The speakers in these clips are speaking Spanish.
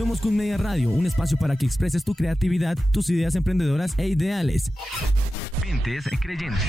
Somos Kun Media Radio, un espacio para que expreses tu creatividad, tus ideas emprendedoras e ideales. Mentes creyentes.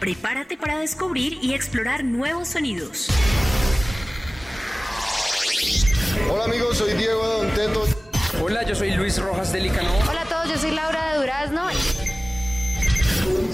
Prepárate para descubrir y explorar nuevos sonidos. Hola amigos, soy Diego Don Teto. Hola, yo soy Luis Rojas de Licano. Hola a todos, yo soy Laura de Durazno.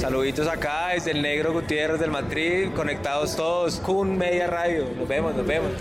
Saluditos acá desde el Negro Gutiérrez del Madrid, conectados todos, Kun Media Radio. Nos vemos, nos vemos.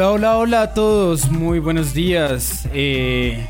Hola, hola, hola a todos, muy buenos días. Eh,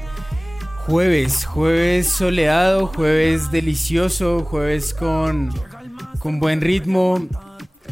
jueves, jueves soleado, jueves delicioso, jueves con, con buen ritmo,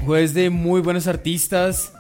jueves de muy buenos artistas.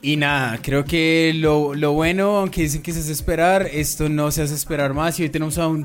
Y nada, creo que lo, lo bueno, aunque dicen que se hace esperar, esto no se hace esperar más. Y hoy tenemos a un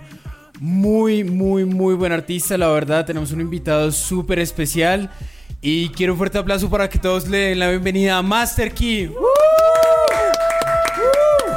muy, muy, muy buen artista, la verdad. Tenemos un invitado súper especial. Y quiero un fuerte aplauso para que todos le den la bienvenida a Master Key.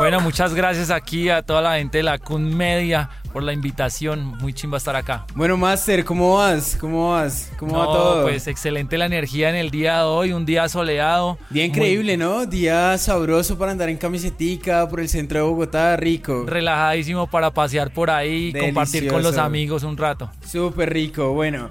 Bueno, muchas gracias aquí a toda la gente de la Kun Media por la invitación. Muy chimba estar acá. Bueno, Master, ¿cómo vas? ¿Cómo vas? ¿Cómo va todo? Pues excelente la energía en el día de hoy, un día soleado. Día increíble, ¿no? Día sabroso para andar en camisetica por el centro de Bogotá, rico. Relajadísimo para pasear por ahí, compartir con los amigos un rato. Súper rico, bueno.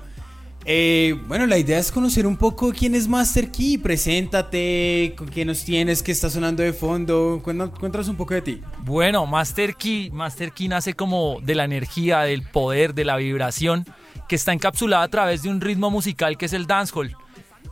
Eh, bueno, la idea es conocer un poco quién es Master Key. Preséntate, con qué nos tienes, qué está sonando de fondo. Cuéntanos, un poco de ti. Bueno, Master Key, Master Key nace como de la energía, del poder, de la vibración, que está encapsulada a través de un ritmo musical que es el dancehall.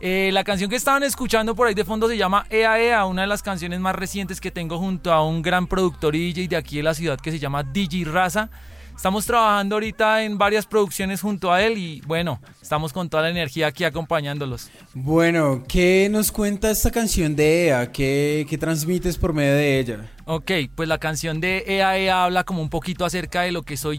Eh, la canción que estaban escuchando por ahí de fondo se llama Ea Ea, una de las canciones más recientes que tengo junto a un gran productor y DJ de aquí de la ciudad que se llama DJ Raza. Estamos trabajando ahorita en varias producciones junto a él y bueno, estamos con toda la energía aquí acompañándolos. Bueno, ¿qué nos cuenta esta canción de EA? ¿Qué, qué transmites por medio de ella? Ok, pues la canción de Ea Ea habla como un poquito acerca de lo que soy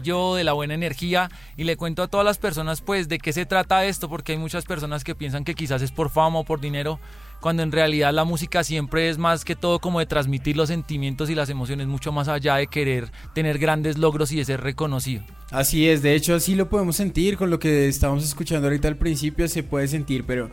yo, de la buena energía y le cuento a todas las personas pues de qué se trata esto porque hay muchas personas que piensan que quizás es por fama o por dinero cuando en realidad la música siempre es más que todo como de transmitir los sentimientos y las emociones mucho más allá de querer tener grandes logros y de ser reconocido. Así es, de hecho así lo podemos sentir con lo que estábamos escuchando ahorita al principio, se puede sentir, pero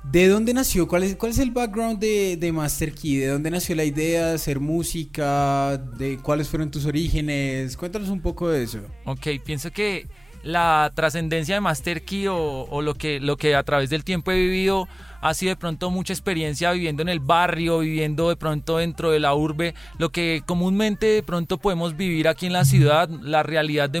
¿de dónde nació? ¿Cuál es, cuál es el background de, de Master Key? ¿De dónde nació la idea de hacer música? ¿De cuáles fueron tus orígenes? Cuéntanos un poco de eso. Ok, pienso que la trascendencia de Master Key o, lo, que, lo que a través del tiempo he vivido ha sido de pronto mucha experiencia viviendo en el barrio, viviendo de pronto dentro de la urbe, lo que comúnmente de pronto podemos vivir aquí en la ciudad, la realidad de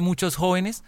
muchos jóvenes.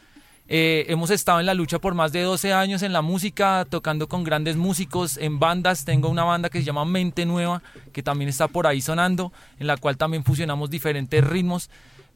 Eh, hemos estado en la lucha por más de 12 años en la música, tocando con grandes músicos, en bandas. Tengo una banda que se llama Mente Nueva, que también está por ahí sonando, en la cual también fusionamos diferentes ritmos.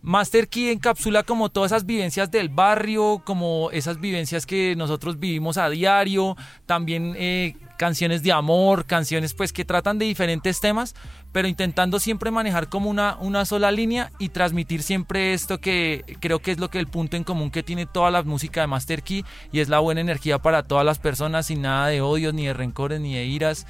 Master Key encapsula como todas esas vivencias del barrio, como esas vivencias que nosotros vivimos a diario, también eh, canciones de amor, canciones pues que tratan de diferentes temas, pero intentando siempre manejar como una, una sola línea y transmitir siempre esto que creo que es lo que el punto en común que tiene toda la música de Master Key y es la buena energía para todas las personas sin nada de odios, ni de rencores, ni de iras,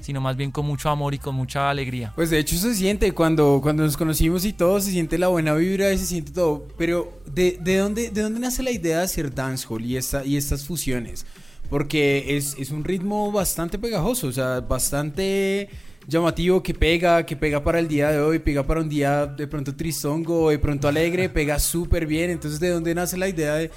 sino más bien con mucho amor y con mucha alegría. Pues de hecho se siente cuando, cuando nos conocimos y todo, se siente la buena vibra y se siente todo. Pero ¿de, de dónde, de dónde nace la idea de hacer dancehall y, esta, y estas fusiones? Porque es, es un ritmo bastante pegajoso, o sea, bastante llamativo, que pega, que pega para el día de hoy, pega para un día de pronto tristongo, de pronto alegre, pega súper bien. Entonces, ¿de dónde nace la idea de,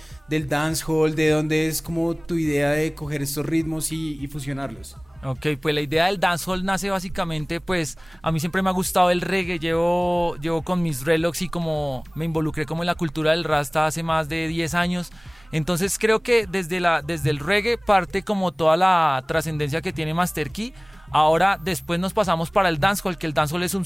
del dancehall? ¿De dónde es como tu idea de coger estos ritmos y, y fusionarlos? Ok, pues la idea del dancehall nace básicamente, pues a mí siempre me ha gustado el reggae, llevo, llevo con mis relojes y como me involucré como en la cultura del rasta hace más de 10 años, entonces creo que desde, la, desde el reggae parte como toda la trascendencia que tiene Master Key, ahora después nos pasamos para el dancehall, que el dancehall es un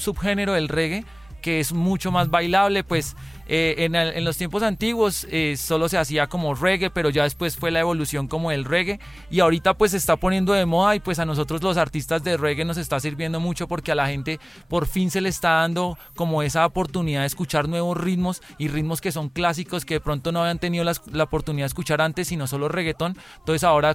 subgénero del reggae, que es mucho más bailable, pues eh, en, el- en los tiempos antiguos eh, solo se hacía como reggae, pero ya después fue la evolución como el reggae. Y ahorita pues se está poniendo de moda y pues a nosotros los artistas de reggae nos está sirviendo mucho porque a la gente por fin se le está dando como esa oportunidad de escuchar nuevos ritmos y ritmos que son clásicos que de pronto no habían tenido las- la oportunidad de escuchar antes sino solo reggaetón, entonces ahora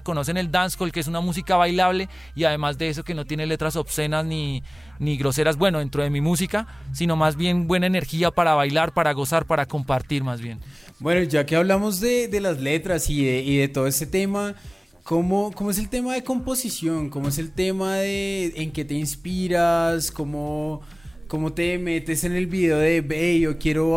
conocen el dancehall que es una música bailable y además de eso que no tiene letras obscenas ni ni groseras, bueno, dentro de mi música, sino más bien buena energía para bailar, para gozar, para compartir más bien. Bueno, ya que hablamos de, las letras y de, todo este tema, ¿cómo, ¿cómo es el tema de composición? ¿Cómo es el tema de en qué te inspiras? ¿Cómo, cómo te metes en el video de, ve, yo quiero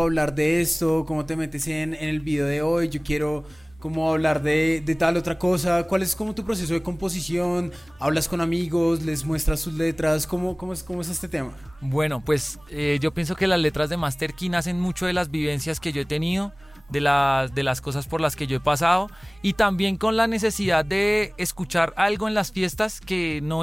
hablar de esto? ¿Cómo te metes en, en el video de hoy? Yo quiero como hablar de, de tal otra cosa. ¿Cuál es como tu proceso de composición? ¿Hablas con amigos? ¿Les muestras sus letras? ¿Cómo, cómo, es, cómo es este tema? Bueno, pues eh, yo pienso que las letras de Master Key nacen mucho de las vivencias que yo he tenido, de las, de las cosas por las que yo he pasado y también con la necesidad de escuchar algo en las fiestas que no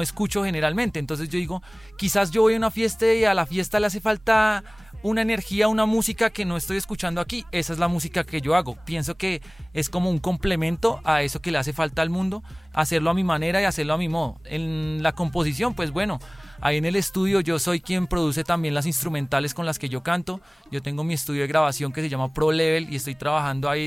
escucho generalmente. Entonces yo digo, quizás yo voy a una fiesta y a la fiesta le hace falta una energía, una música que no estoy escuchando aquí. Esa es la música que yo hago. Pienso que es como un complemento a eso que le hace falta al mundo, hacerlo a mi manera y hacerlo a mi modo. En la composición, pues bueno, ahí en el estudio yo soy quien produce también las instrumentales con las que yo canto. Yo tengo mi estudio de grabación que se llama Pro Level y estoy trabajando ahí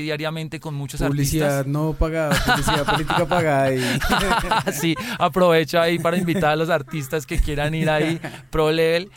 diariamente con muchos Publicidad artistas. no pagada, publicidad política pagada. Sí, aprovecho ahí para invitar a los artistas que quieran ir ahí, Pro Level.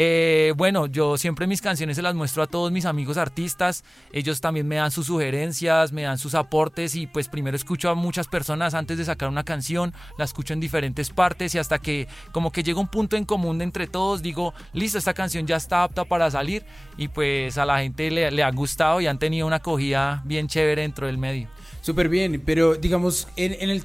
Eh, bueno, yo siempre mis canciones se las muestro a todos mis amigos artistas. Ellos también me dan sus sugerencias, me dan sus aportes y pues primero escucho a muchas personas antes de sacar una canción, la escucho en diferentes partes y hasta que como que llega un punto en común entre todos, digo, listo, esta canción ya está apta para salir y pues a la gente le, ha gustado y han tenido una acogida bien chévere dentro del medio. Súper bien, pero digamos, en, en el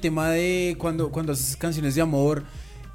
tema de cuando, cuando haces canciones de amor,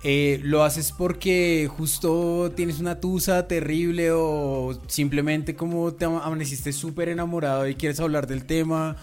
eh, ¿lo haces porque justo tienes una tusa terrible o simplemente como te ama- amaneciste súper enamorado y quieres hablar del tema?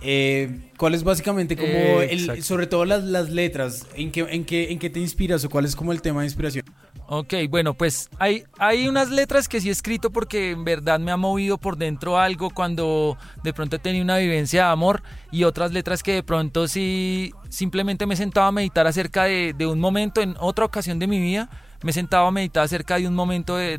Eh, ¿Cuál es básicamente como, Eh, el, sobre todo las, las letras, ¿en qué, en, qué, en qué te inspiras o cuál es como el tema de inspiración? Ok, bueno, pues hay, hay unas letras que sí he escrito porque en verdad me ha movido por dentro algo cuando de pronto he tenido una vivencia de amor y otras letras que de pronto sí simplemente me he sentado a meditar acerca de, de un momento en otra ocasión de mi vida. Me he sentado a meditar acerca de un momento de,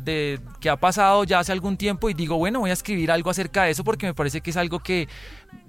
de- que ha pasado ya hace algún tiempo y digo, bueno, voy a escribir algo acerca de eso porque me parece que es algo que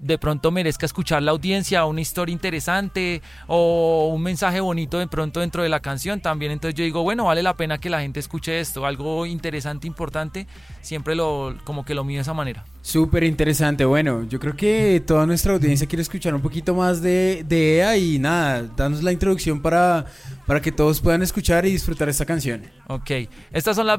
de pronto merezca escuchar la audiencia, una historia interesante o un mensaje bonito de pronto dentro de la canción también. Entonces yo digo, bueno, vale la pena que la gente escuche esto, algo interesante, importante, siempre lo como que lo mío de esa manera. Súper interesante. Bueno, yo creo que toda nuestra audiencia quiere escuchar un poquito más de, de EA y nada, danos la introducción para, para que todos puedan escuchar y disfrutar esta canción. Ok, estas son las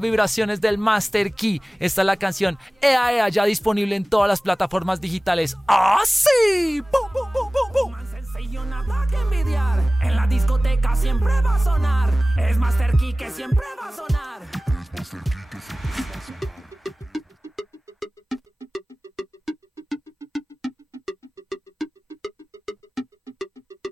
vibraciones del Master Key. Esta es la canción Ea Ea ya disponible en todas las plataformas digitales. ¡Ah, sí! ¡Bum, bum, bum, bum, bum! Más sencillo, nada que envidiar. En la discoteca siempre va a sonar. Es Master Key que siempre va a sonar.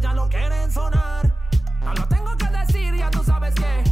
ya lo quieren sonar. No lo tengo que decir, ya tú sabes que.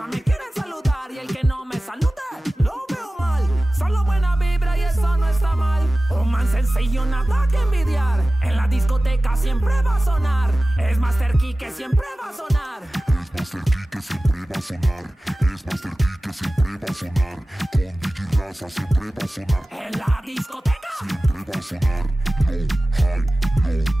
Es Master Key que siempre va a sonar. Es Master Key que siempre va a sonar. Con DJ siempre va a sonar. En la discoteca siempre va a sonar. High, high, high.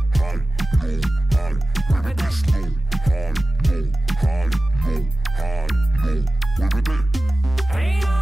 Muévete low, high,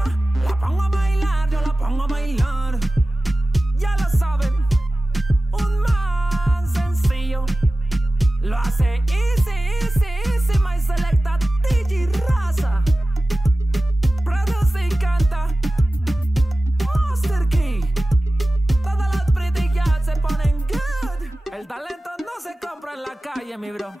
mi bro.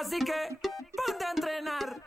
Así que ponte a entrenar.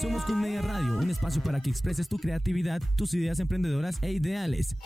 Somos Kun Media Radio, un espacio para que expreses tu creatividad, tus ideas emprendedoras e ideales.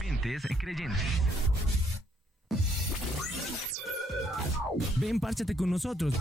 Mentes creyentes. Ven, párchate con nosotros.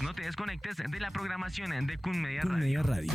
No te desconectes de la programación de Kun Media Kun Radio. Media Radio.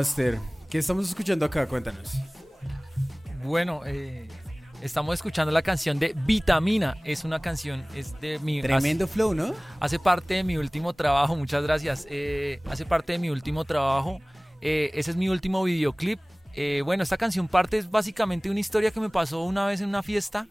Master, ¿qué estamos escuchando acá? Cuéntanos. Bueno, eh, estamos escuchando la canción de Vitamina. Es una canción, es de mi... Tremendo flow, ¿no? Hace parte de mi último trabajo, muchas gracias. Eh, hace parte de mi último trabajo. Eh, ese es mi último videoclip. Eh, bueno, esta canción parte es básicamente una historia que me pasó una vez en una fiesta.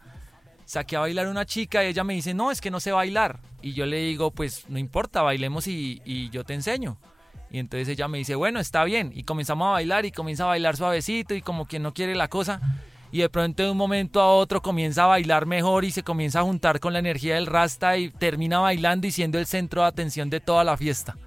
Saqué a bailar a una chica y ella me dice, no, es que no sé bailar. Y yo le digo, pues no importa, bailemos y, y yo te enseño. Y entonces ella me dice, bueno, está bien. Y comenzamos a bailar y comienza a bailar suavecito y como quien no quiere la cosa. Y de pronto de un momento a otro comienza a bailar mejor y se comienza a juntar con la energía del rasta y termina bailando y siendo el centro de atención de toda la fiesta.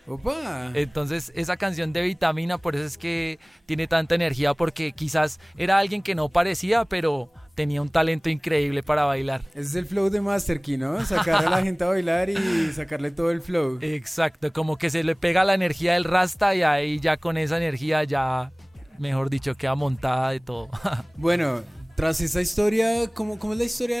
Opa. Entonces esa canción de Vitamina, por eso es que tiene tanta energía, porque quizás era alguien que no parecía, pero tenía un talento increíble para bailar. Ese es el flow de Master Key, ¿no? Sacar a la gente a bailar y sacarle todo el flow. Exacto, como que se le pega la energía del rasta y ahí ya con esa energía ya, mejor dicho, queda montada de todo. Bueno, tras esta historia, ¿cómo, ¿cómo es la historia de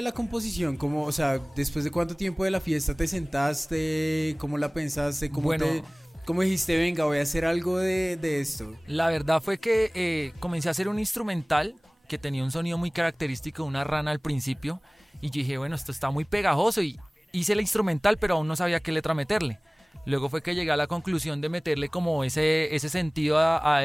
la composición? ¿Cómo, o sea, después de cuánto tiempo de la fiesta te sentaste? ¿Cómo la pensaste? ¿Cómo, Bueno. te, cómo dijiste, venga, voy a hacer algo de, de esto? La verdad fue que eh, comencé a hacer un instrumental que tenía un sonido muy característico de una rana al principio y yo dije, bueno, esto está muy pegajoso y hice el instrumental pero aún no sabía qué letra meterle. Luego fue que llegué a la conclusión de meterle como ese, ese sentido a, a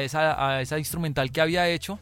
esa, a esa instrumental que había hecho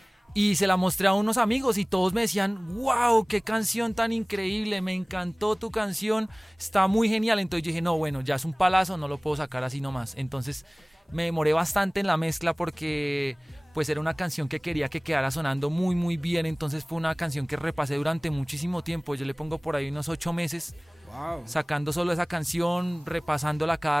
y se la mostré a unos amigos y todos me decían, wow, qué canción tan increíble, me encantó tu canción, está muy genial. Entonces yo dije, no, bueno, ya es un palazo, no lo puedo sacar así nomás. Entonces me demoré bastante en la mezcla porque pues era una canción que quería que quedara sonando muy muy bien. Entonces fue una canción que repasé durante muchísimo tiempo. Yo le pongo por ahí unos ocho meses Wow. sacando solo esa canción, repasándola cada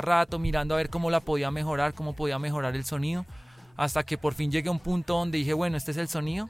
rato, mirando a ver cómo la podía mejorar, cómo podía mejorar el sonido, hasta que por fin llegué a un punto donde dije, bueno, este es el sonido.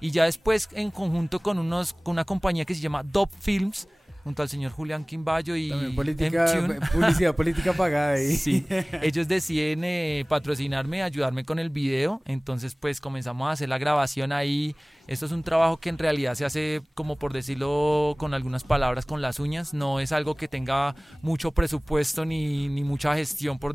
Y ya después, en conjunto con, unos, con una compañía que se llama Dop Films, junto al señor Julián Quimbayo y También política, M-Tune. publicidad política pagada ahí. Sí, ellos deciden eh, patrocinarme, ayudarme con el video, entonces pues comenzamos a hacer la grabación ahí. Esto es un trabajo que en realidad se hace, como por decirlo con algunas palabras, con las uñas. No es algo que tenga mucho presupuesto ni, ni mucha gestión, por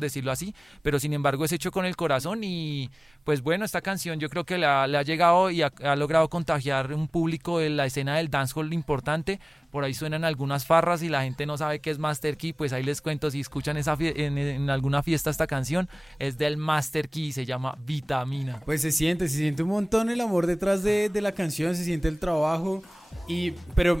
decirlo así, pero sin embargo es hecho con el corazón y pues bueno, esta canción yo creo que le ha, le ha llegado y ha, logrado contagiar un público de la escena del dancehall importante. Por ahí suenan algunas farras y la gente no sabe qué es Master Key, pues ahí les cuento si escuchan esa en, en alguna fiesta esta canción, es del Master Key, se llama Vitamina. Pues se siente, se siente un montón el amor detrás de, la canción, se siente el trabajo. Y, pero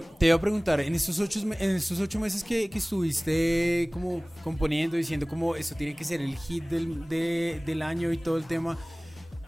te iba a preguntar, en estos ocho, en estos ocho meses que, que estuviste como componiendo, diciendo como esto tiene que ser el hit del, de- del año y todo el tema,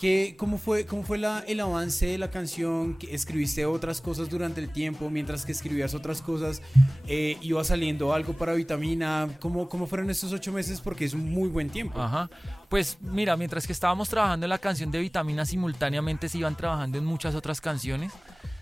¿qué, ¿cómo fue, cómo fue el avance de la canción? ¿Que ¿Escribiste otras cosas durante el tiempo? Mientras que escribías otras cosas, eh, ¿iba saliendo algo para Vitamina? ¿Cómo, ¿Cómo fueron estos ocho meses? Porque es un muy buen tiempo. Ajá. Pues mira, mientras que estábamos trabajando en la canción de Vitamina, simultáneamente se iban trabajando en muchas otras canciones,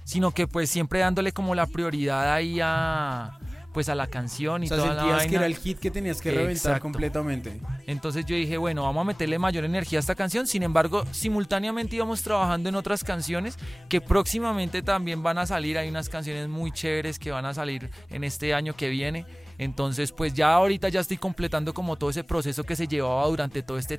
sino que pues siempre dándole como la prioridad ahí a pues a la canción y O sea, toda la que era el hit que tenías que reventar Exacto. completamente. Entonces yo dije, bueno, vamos a meterle mayor energía a esta canción. Sin embargo, simultáneamente íbamos trabajando en otras canciones que próximamente también van a salir. Hay unas canciones muy chéveres que van a salir en este año que viene. Entonces, pues ya ahorita ya estoy completando como todo ese proceso que se llevaba durante todo este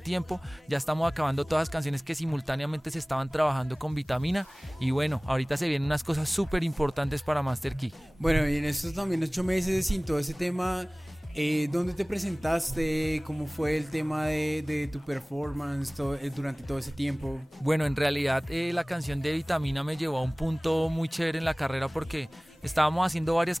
tiempo. Ya estamos acabando todas las canciones que simultáneamente se estaban trabajando con Vitamina. Y bueno, ahorita se vienen unas cosas súper importantes para Master Key. Bueno, y en estos también ocho meses sin todo ese tema, eh, ¿dónde te presentaste? ¿Cómo fue el tema de, de tu performance todo- eh, durante todo ese tiempo? Bueno, en realidad eh, la canción de Vitamina me llevó a un punto muy chévere en la carrera porque estábamos haciendo varias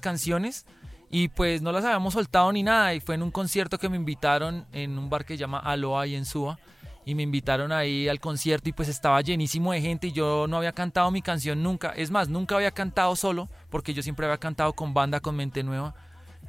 canciones y pues no las habíamos soltado ni nada y fue en un concierto que me invitaron en un bar que se llama Aloha ahí en Suba y me invitaron ahí al concierto y pues estaba llenísimo de gente y yo no había cantado mi canción nunca, es más, nunca había cantado solo porque yo siempre había cantado con banda, con Mente Nueva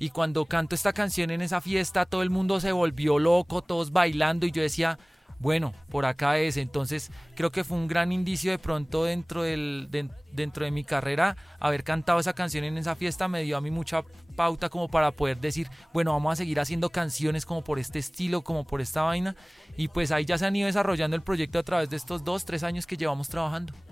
y cuando canto esta canción en esa fiesta todo el mundo se volvió loco, todos bailando y yo decía, bueno, por acá es. Entonces creo que fue un gran indicio de pronto dentro, del, de- dentro de mi carrera haber cantado esa canción en esa fiesta me dio a mí mucha pauta como para poder decir, bueno, vamos a seguir haciendo canciones como por este estilo, como por esta vaina. Y pues ahí ya se han ido desarrollando el proyecto a través de estos dos, tres años que llevamos trabajando.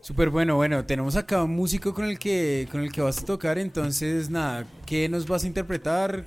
Súper bueno, bueno, tenemos acá un músico con el que con el que vas a tocar, entonces nada, ¿qué nos vas a interpretar?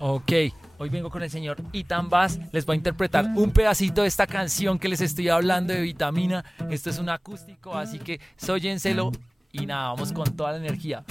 Ok, hoy vengo con el señor Itan Bass. Les voy a interpretar un pedacito de esta canción que les estoy hablando de vitamina. Esto es un acústico, así que sóyenselo y nada, vamos con toda la energía.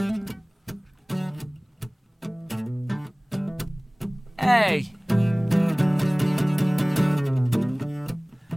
¡Ey!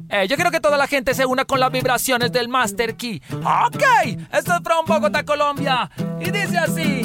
Ey, yo quiero que toda la gente se una con las vibraciones del Master Key. Ok, esto es from Bogotá, Colombia. Y dice así.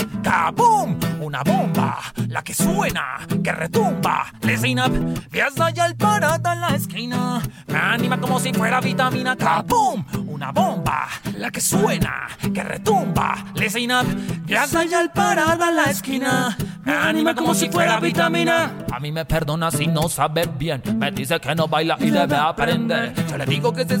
¡Kaboom! Una bomba, la que suena, que retumba. Listen up, ves allá el parado en la esquina. Me anima como si fuera vitamina. ¡Kaboom! Una bomba, la que suena, que retumba. Listen up, ves allá el parado en la esquina. Me anima como si fuera vitamina. A mí me perdona si no sabe bien. Me dice que no baila y debe aprender. Yo le digo que se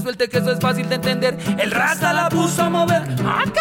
suelte, que eso es fácil de entender. El rasta la puso a mover. Ok,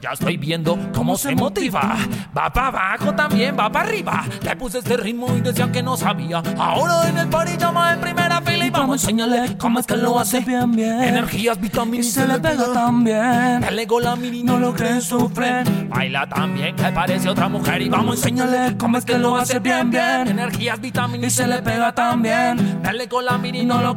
ya estoy viendo cómo se motiva. Va para abajo también, va para arriba. Le puse este ritmo y decía que no sabía. Ahora en el party llama en primera fila y vamos a enseñarle cómo es que lo hace bien, bien. Energías, vitaminas y se le pega también. Dale la mini, no lo creen, sufren. Baila también, que parece otra mujer y vamos a enseñarle cómo es que lo hace bien, bien. Energías, vitaminas y se le pega también. Dale con la mini, no lo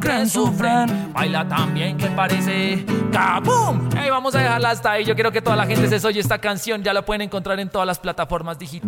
creen, sufren. Baila también, que parece ¡Kaboom! Hey, vamos a dejarla hasta ahí. Yo quiero que toda la gente se oye esta canción. Ya la pueden encontrar en todas las plataformas digitales.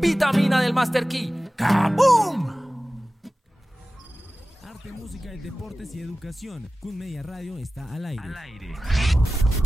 Vitamina del Master Key. ¡Kaboom! Arte, música, deportes y educación. Kun Media Radio está al aire.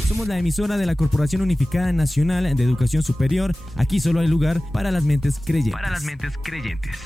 Somos la emisora de la Corporación Unificada Nacional de Educación Superior. Aquí solo hay lugar para las mentes creyentes. Para las mentes creyentes.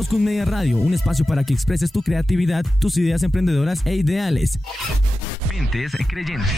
Somos Kun Media Radio, un espacio para que expreses tu creatividad, tus ideas emprendedoras e ideales. Mentes creyentes.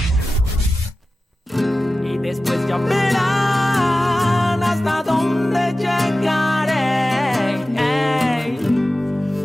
Y después ya verán hasta dónde llegaré. ey.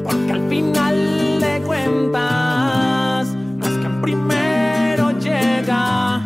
Porque al final de cuentas, no es que primero llega.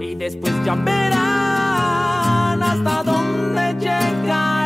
Y después ya verán hasta dónde llegaré.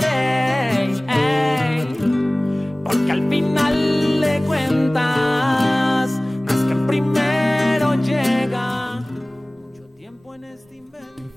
Porque al final de cuentas, es que primero llega.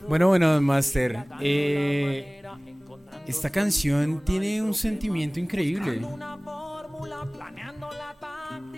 Bueno, bueno, Master. eh, esta canción tiene un sentimiento increíble.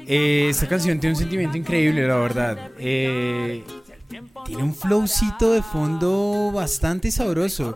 Eh, esta canción tiene un sentimiento increíble, la verdad. Eh, tiene un flowcito de fondo bastante sabroso.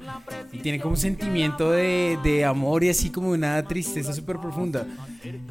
Y tiene como un sentimiento de, de amor y así como una tristeza súper profunda.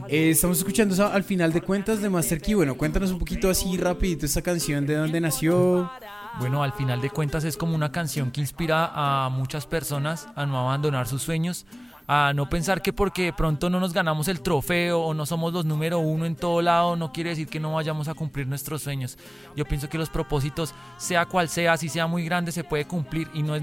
Eh, estamos escuchando al final de cuentas de Master Key. Bueno, cuéntanos un poquito así rapidito esta canción, de dónde nació. Bueno, al final de cuentas es como una canción que inspira a muchas personas a no abandonar sus sueños, a no pensar que porque pronto no nos ganamos el trofeo o no somos los número uno en todo lado, no quiere decir que no vayamos a cumplir nuestros sueños. Yo pienso que los propósitos, sea cual sea, si sea muy grande, se puede cumplir y no es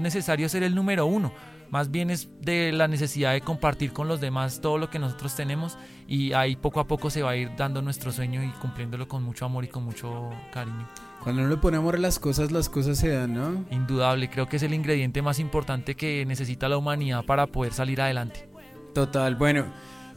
necesario ser el número uno. Más bien es de la necesidad de compartir con los demás todo lo que nosotros tenemos y ahí poco a poco se va a ir dando nuestro sueño y cumpliéndolo con mucho amor y con mucho cariño. Cuando no le ponemos las cosas, las cosas se dan, ¿no? Indudable, creo que es el ingrediente más importante que necesita la humanidad para poder salir adelante. Total, bueno,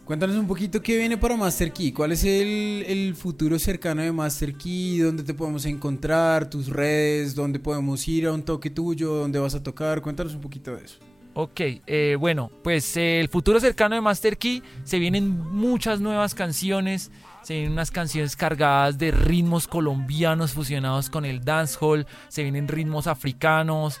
cuéntanos un poquito qué viene para Master Key, cuál es el, el futuro cercano de Master Key, dónde te podemos encontrar, tus redes, dónde podemos ir a un toque tuyo, dónde vas a tocar, cuéntanos un poquito de eso. Ok, eh, bueno, pues eh, el futuro cercano de Master Key se vienen muchas nuevas canciones, se vienen unas canciones cargadas de ritmos colombianos fusionados con el dancehall, se vienen ritmos africanos,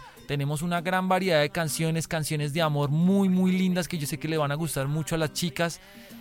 tenemos una gran variedad de canciones, canciones de amor muy muy lindas que yo sé que le van a gustar mucho a las chicas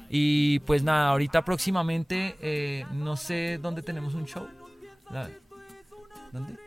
y pues nada, ahorita próximamente eh, no sé dónde tenemos un show. ¿Dónde?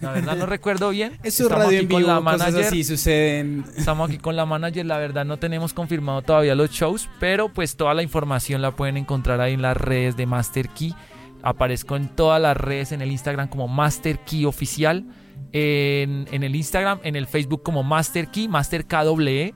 La verdad no recuerdo bien. Es Estamos radio aquí en con vivo, la cosas manager. así suceden. Estamos aquí con la manager, la verdad no tenemos confirmado todavía los shows, pero pues toda la información la pueden encontrar ahí en las redes de Master Key. Aparezco en todas las redes, en el Instagram como Master Key Oficial, en, en el Instagram, en el Facebook como Master Key, Master KWE.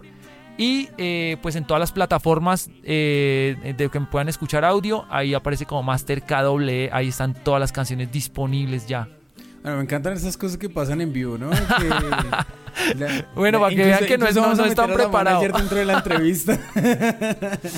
Y eh, pues en todas las plataformas eh, de que puedan escuchar audio, ahí aparece como Master KWE, ahí están todas las canciones disponibles ya. Bueno, me encantan esas cosas que pasan en vivo, ¿no? Que la- Bueno, para que vean que no es- no- no están preparados. dentro de la entrevista.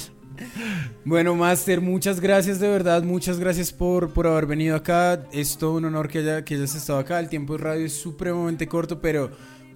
bueno, Master, muchas gracias de verdad, muchas gracias por, por haber venido acá. Es todo un honor que, haya, que hayas estado acá. El tiempo de radio es supremamente corto, pero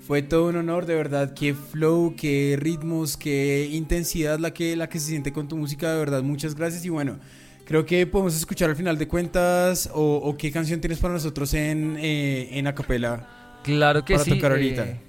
fue todo un honor, de verdad. Qué flow, qué ritmos, qué intensidad la que, la que se siente con tu música, de verdad. Muchas gracias y bueno. Creo que podemos escuchar al final de cuentas o, o qué canción tienes para nosotros en, eh, en acapela Claro que para sí. tocar ahorita. eh,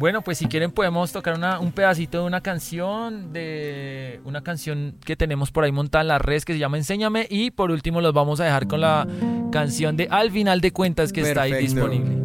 bueno, pues si quieren podemos tocar una- un pedacito de una canción, de una canción que tenemos por ahí montada en las redes que se llama Enséñame y por último los vamos a dejar con la canción de Al final de cuentas que está ahí disponible.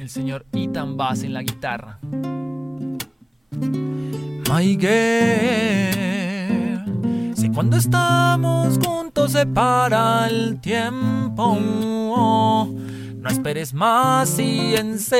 El señor Ethan Bass en la guitarra. My girl, cuando estamos juntos se para el tiempo, no esperes más y enséñame.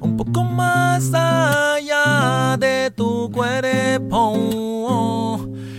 Un poco más allá de tu cuerpo,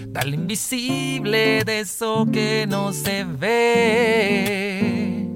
dale invisible de eso que no se ve.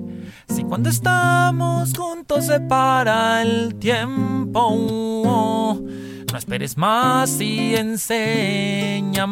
Si cuando estamos juntos se para el tiempo, no esperes más y enséñame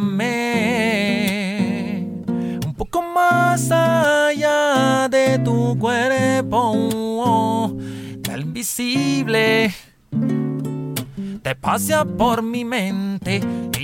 un poco más allá de tu cuerpo, tal invisible. Te pasea por mi mente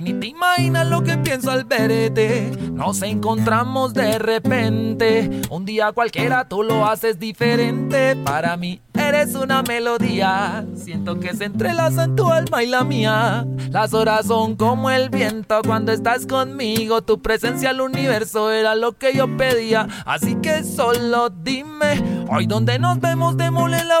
ni te imaginas lo que pienso al verte. Nos encontramos de repente, un día cualquiera tú lo haces diferente. Para mí eres una melodía, siento que se entrelazan tu alma y la mía. Las horas son como el viento cuando estás conmigo, tu presencia al universo era lo que yo pedía. Así que solo dime, hoy donde nos vemos démosle la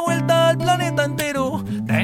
vuelta al planeta entero.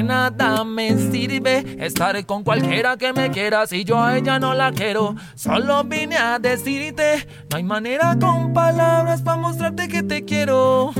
Nada me sirve estar con cualquiera que me quiera si yo a ella no la quiero. Solo vine a decirte, no hay manera con palabras para mostrarte que te quiero.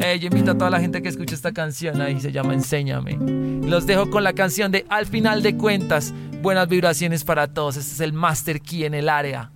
Eh, yo invito a toda la gente que escucha esta canción ahí, se llama Enséñame. Los dejo con la canción de Al final de cuentas. Buenas vibraciones para todos. Este es el Master Key en el área.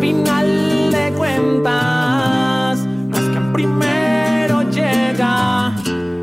Final de cuentas, no es que primero llega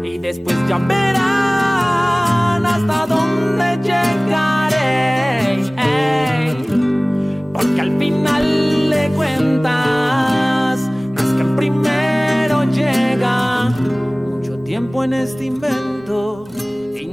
y después ya verán hasta dónde llegaré. Porque al final de cuentas, no es que primero llega mucho tiempo en este invento.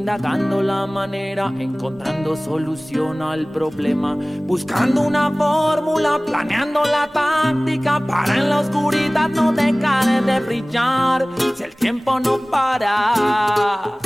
Indagando la manera, encontrando solución al problema, buscando una fórmula, planeando la táctica para en la oscuridad no dejar de brillar. Si el tiempo no para,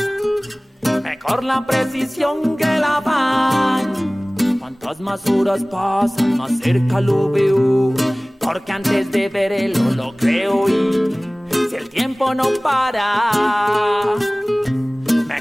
mejor la precisión que la van. Cuantas más horas pasan, más cerca lo veo. Porque antes de verlo lo creo y si el tiempo no para,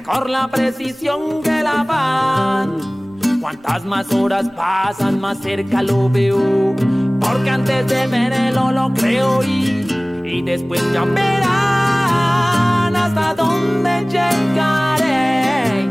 mejor la precisión que la van. Cuantas más horas pasan, más cerca lo veo. Porque antes de verlo lo creo y, y después ya verán hasta dónde llegaré.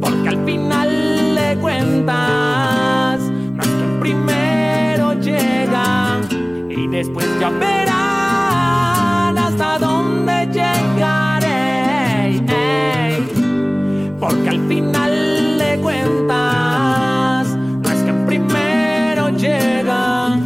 Porque al final de cuentas, no es que primero llega y después ya verán hasta dónde llegaré. Porque al final de cuentas, no es que primero llega.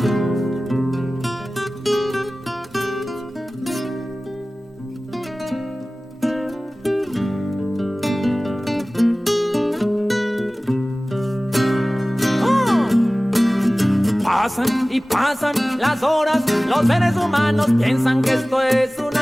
Pasan y pasan las horas, los seres humanos piensan que esto es una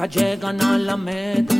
nunca llegan a la meta.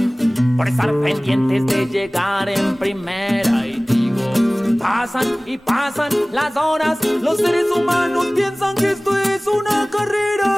Por estar pendientes de llegar en primera. Y digo pasan y pasan las horas. Los seres humanos piensan que esto es una carrera.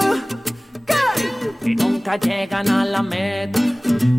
Y nunca llegan a la meta.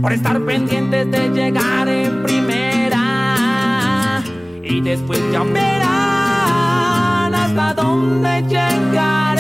Por estar pendientes de llegar en primera. Y después ya verán hasta dónde llegaré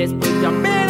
después ya verán